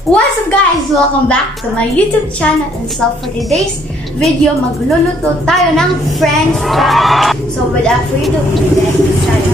What's up guys? Welcome back to my YouTube channel and so for today's video, magluluto tayo ng french fries. So without further ado, let's start.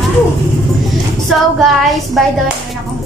So guys, by the way, meron akong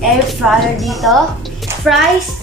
air fryer dito. Fries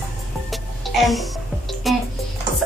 and, and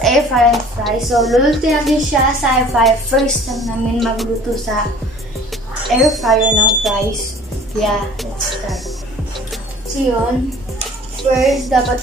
air fryer and fries. So lulutuin natin siya sa air fryer. First time namin magluto sa air fryer ng fries. Yeah, let's start. So yun, first, dapat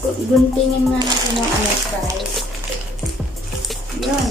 gu- guntingin na natin yung ano, fries. Yun.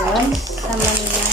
Yun. Tama na.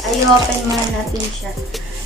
Ay, open muna natin siya.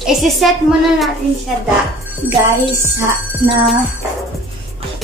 Isi-set muna natin siya, da, guys, sa, na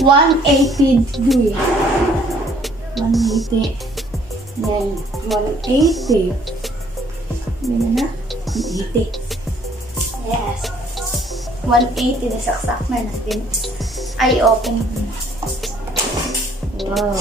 180 degree. 180. Then, 180. Yun na na. 180. Yes. 180 na saksak na natin. Ay, open mo. Wow.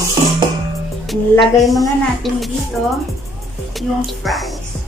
Lagay muna natin dito yung fries.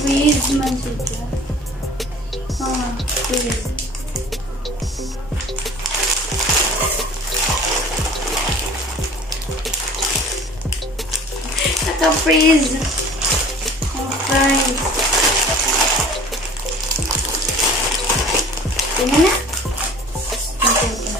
Freeze man siya. Ah, Ang fries. Tingnan na.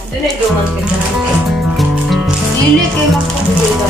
Dili duman kita. Lili kayo magpapagay ba?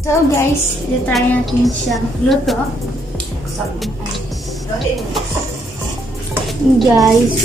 So guys, try natin siya luto. Guys.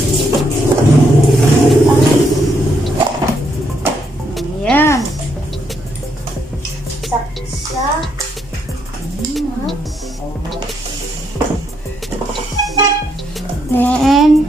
Then,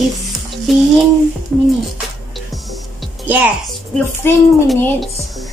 15 minutes. Yes, 15 minutes.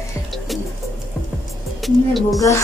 May buga.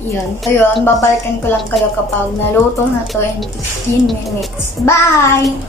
Yun. Ayun, babalikan ko lang kayo kapag naluto na to in 15 minutes. Bye!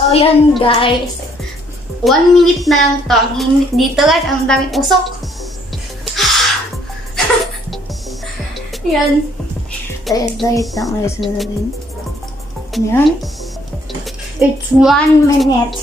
So, yan guys. One minute na lang to. Ang init dito guys. Ang daming usok. yan. Diet, lang guys. Yan. It's one minute.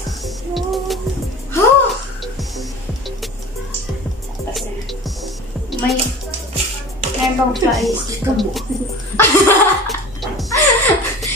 May may pang fries. Tubo.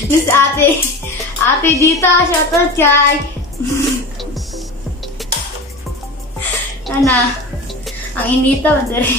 Yung sa ate. Ate dito, shout out kay. Ana, ang inito, madari.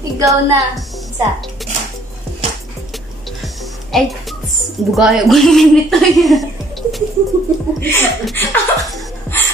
Ikaw na. Isa. Ay, bugaya ko yung nito yun.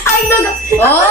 Ay, duga. Oh!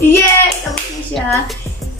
Yes! Na siya.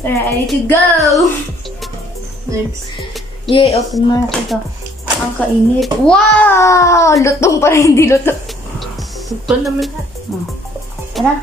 Ready to go! Next. Yay, open mo natin ito. Ang kainit. Wow! Lutong pa rin, hindi luto. Ito naman ha. Oh. Tara.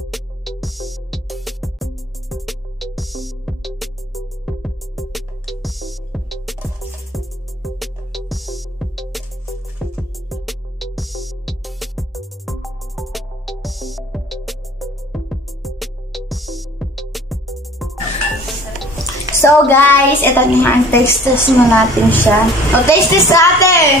So guys, ito naman, taste test mo natin siya. O, taste test ate!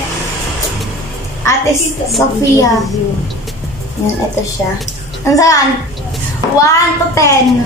Ate Sofia. Yan, ito siya. Ano saan? 1 to 10.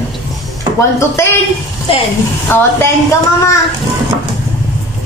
1 to 10? 10. O, 10 ka mama.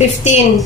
15.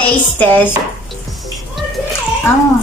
Taste test. Ah.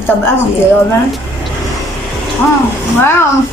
Ito ba? Ang kilo na. Oh, wow.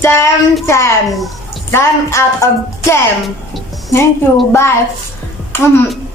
Damn, damn. Damn out of damn. Thank you. Bye. Um,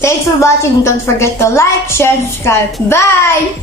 thanks for watching. Don't forget to like, share, subscribe. Bye.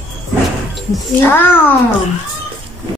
Oh.